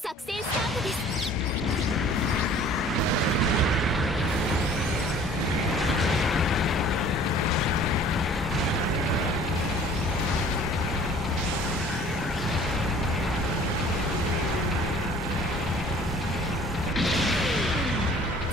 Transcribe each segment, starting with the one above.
作戦スタートです。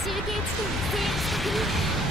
中継地点を制圧確認。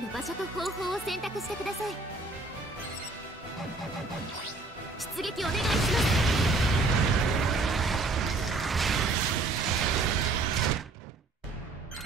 の場所と方法を選択してください。出撃お願いします。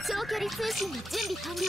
長距離通信の準備完了。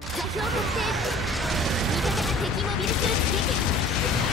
座標確定。味方が敵モビルスーツ撃破。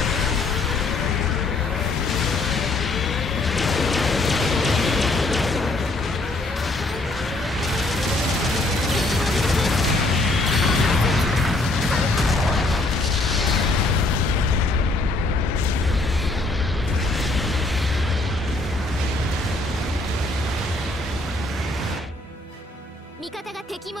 敵も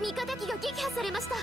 味方機が撃破されました。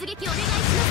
出撃お願いします。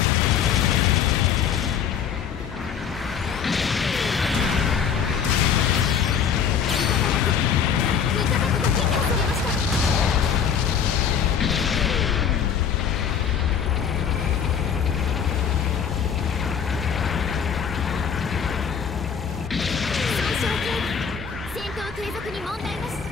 継続に問題なし。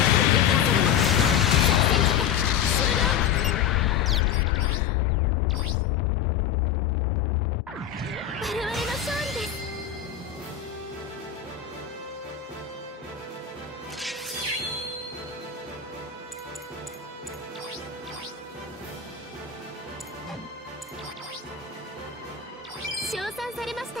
称賛されました。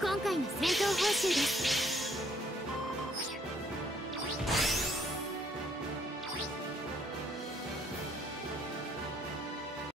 今回の戦闘報酬です。